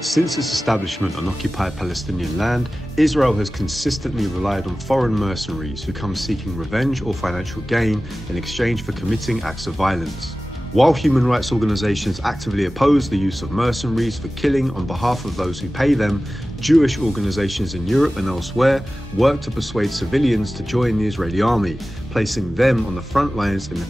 Since its establishment on occupied Palestinian land, Israel has consistently relied on foreign mercenaries who come seeking revenge or financial gain in exchange for committing acts of violence. While human rights organizations actively oppose the use of mercenaries for killing on behalf of those who pay them, Jewish organizations in Europe and elsewhere work to persuade civilians to join the Israeli army, placing them on the front lines in the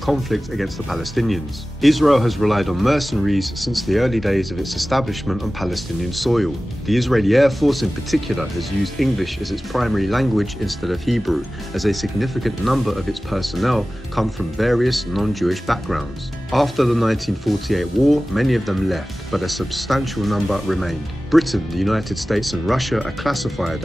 conflict against the Palestinians. Israel has relied on mercenaries since the early days of its establishment on Palestinian soil. The Israeli Air Force in particular has used English as its primary language instead of Hebrew, as a significant number of its personnel come from various non-Jewish backgrounds. After the 1948 war, many of them left, but a substantial number remained. Britain, the United States and Russia are classified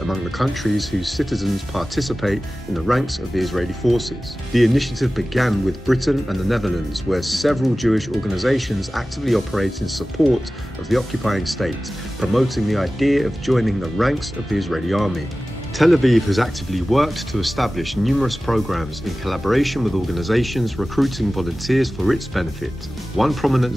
among the countries whose citizens participate in the ranks of the Israeli forces. The initiative began with Britain and the Netherlands, where several Jewish organizations actively operate in support of the occupying state, promoting the idea of joining the ranks of the Israeli army. Tel Aviv has actively worked to establish numerous programs in collaboration with organizations recruiting volunteers for its benefit. One prominent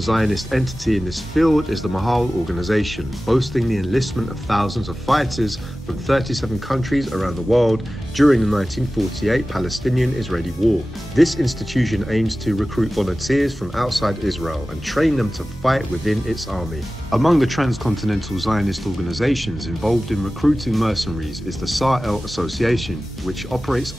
Zionist entity in this field is the Mahal organization, boasting the enlistment of thousands of fighters from 37 countries around the world during the 1948 Palestinian-Israeli war. This institution aims to recruit volunteers from outside Israel and train them to fight within its army. Among the transcontinental Zionist organizations involved in recruiting mercenaries is the Tza'el Association, which operates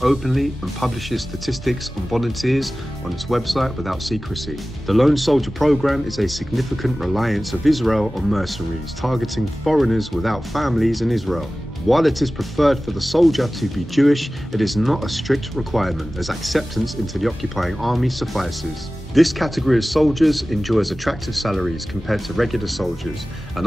openly and publishes statistics on volunteers on its website without secrecy. The Lone Soldier program is a significant reliance of Israel on mercenaries, targeting foreigners without families in Israel. While it is preferred for the soldier to be Jewish, it is not a strict requirement as acceptance into the occupying army suffices. This category of soldiers enjoys attractive salaries compared to regular soldiers and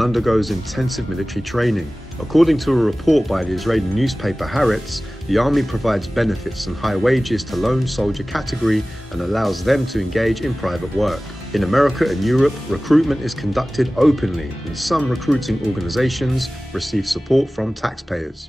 undergoes intensive military training. According to a report by the Israeli newspaper Haaretz, the army provides benefits and high wages to lone soldier category and allows them to engage in private work. In America and Europe, recruitment is conducted openly, and some recruiting organizations receive support from taxpayers.